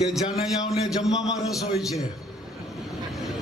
કે જાનૈયાઓને જમવામાં રસ હોય છે.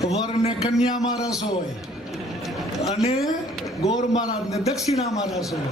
વરને કન્યામાં રસ હોય. અને ગોર મહારાજને દક્ષિણામાં રસ હોય.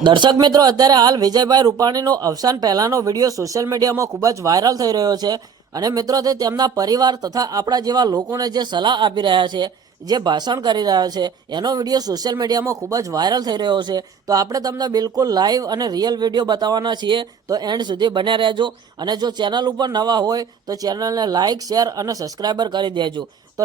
ન દર્શક મિત્રો, અત્યારે હાલ વિજયભાઈ રૂપાણીનો અવસાન પહેલાનો વીડિયો સોશિયલ મીડિયામાં ખૂબ જ વાયરલ થઈ રહ્યો છે. અને મિત્રો, તે તેમના પરિવાર તથા આપણા જેવા લોકોને જે સલાહ આપી રહ્યા છે જે ભાષણ કરી રહ્યા છે, એનો વીડિયો સોશિયલ મીડિયામાં ખૂબ જ વાયરલ થઈ રહ્યો છે. તો આપણે તમને બિલકુલ લાઈવ અને રિયલ વીડિયો બતાવવાના છીએ, તો એન્ડ સુધી બન્યા રહેજો. અને જો ચેનલ ઉપર નવા હોય, તો ચેનલને લાઇક શેર અને સબસ્ક્રાઈબર કરી દેજો. તો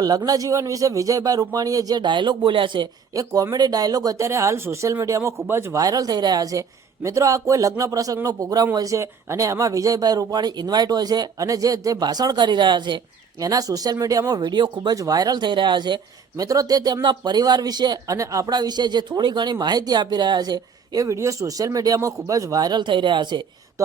લગ્ન જીવન વિશે વિજયભાઈ રૂપાણીએ જે ડાયલોગ બોલ્યા છે, એ કોમેડી ડાયલોગ અત્યારે હાલ સોશિયલ મીડિયામાં ખૂબ જ વાયરલ થઈ રહ્યા છે. મિત્રો, આ કોઈ લગ્ન પ્રસંગનો પ્રોગ્રામ હોય છે અને એમાં વિજયભાઈ રૂપાણી ઇન્વાઇટ હોય છે અને જે જે ભાષણ કરી રહ્યા છે, એના સોશિયલ મીડિયામાં વીડિયો ખૂબ જ વાયરલ થઈ રહ્યા છે. મિત્રો, તે તેમના પરિવાર વિશે અને આપણા વિશે જે થોડી ઘણી માહિતી આપી રહ્યા છે, એ વીડિયો સોશિયલ મીડિયામાં ખૂબ જ વાયરલ થઈ રહ્યા છે. તો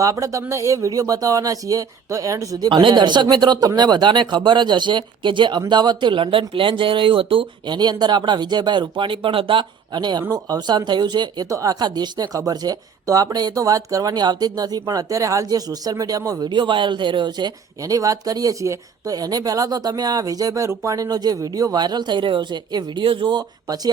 આપણે તમને એ વીડિયો બતાવવાના છીએ. તો એન્ડ સુધી અને દર્શક મિત્રો તમને બધાને ખબર જ હશે કે જે અમદાવાદથી લંડન પ્લેન જઈ રહ્યું હતું એની અંદર આપણા વિજયભાઈ રૂપાણી પણ હતા અને એમનું અવસાન થયું છે. એ તો આખા દેશને ખબર છે. તો આપણે એ તો વાત કરવાની આવતી જ નથી પણ અત્યારે હાલ જે સોશિયલ મીડિયામાં વીડિયો વાયરલ થઈ રહ્યો છે એની વાત કરીએ છીએ. તો એને પહેલાં તો તમે આ વિજયભાઈ રૂપાણીનો જે વીડિયો વાયરલ થઈ રહ્યો છે એ વીડિયો જુઓ પછી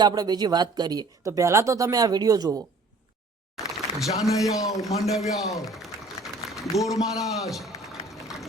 આપણે બીજી વાત કરીએ. તો પહેલાં તો તમે આ વીડિયો જુઓ. જાનૈયાઓ માંડવ્યાઓ ગોર મહારાજ,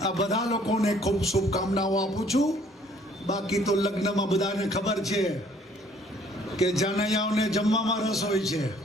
આ બધા લોકોને ખૂબ શુભકામનાઓ આપું છું. બાકી તો લગ્નમાં બધાને ખબર છે કે જાનૈયાઓને જમવામાં રસ હોય છે.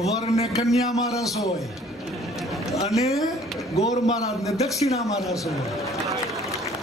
વરને કન્યામાં રસ હોય. અને ગોર મહારાજને દક્ષિણામાં રસ હોય.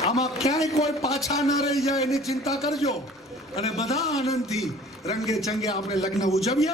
આમાં ક્યાંય કોઈ પાછા ન રહી જાય એની ચિંતા કરજો. અને બધા આનંદથી, રંગે ચંગે આપણે લગ્ન ઉજવીએ.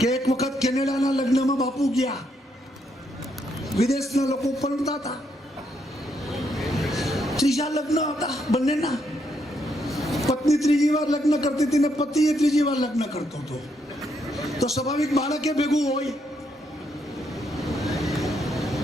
કે એક વખત કેનેડાના લગ્નમાં બાપુ ગયા. વિદેશના લોકો પરણતા હતા. ત્રીજા લગ્ન હતા, બંનેના. પત્ની ત્રીજી વાર લગ્ન કરતી હતી ને પતિએ ત્રીજી વાર લગ્ન કરતો હતો. તો સ્વાભાવિક બાળકે ભેગું હોય.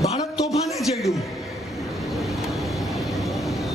બાળક તોફાને ચડ્યું.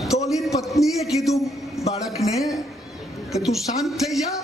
તો ઓલી પત્નીએ કીધું, બાળકને, કે તું શાંત થઈ જા.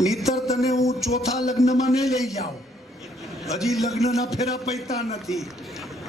નહીતર તને હું ચોથા લગ્નમાં નહીં લઈ જાઉં. હજી લગ્નના ફેરા પૈતા નથી.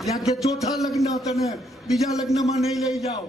ત્યાં કે ચોથા લગ્ન તને બીજા લગ્નમાં નહીં લઈ જાઓ.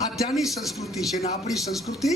આ ત્યાંની સંસ્કૃતિ છે ને આપણી સંસ્કૃતિ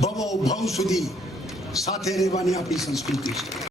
ભવો ભવ સુધી સાથે રહેવાની આપણી સંસ્કૃતિ છે.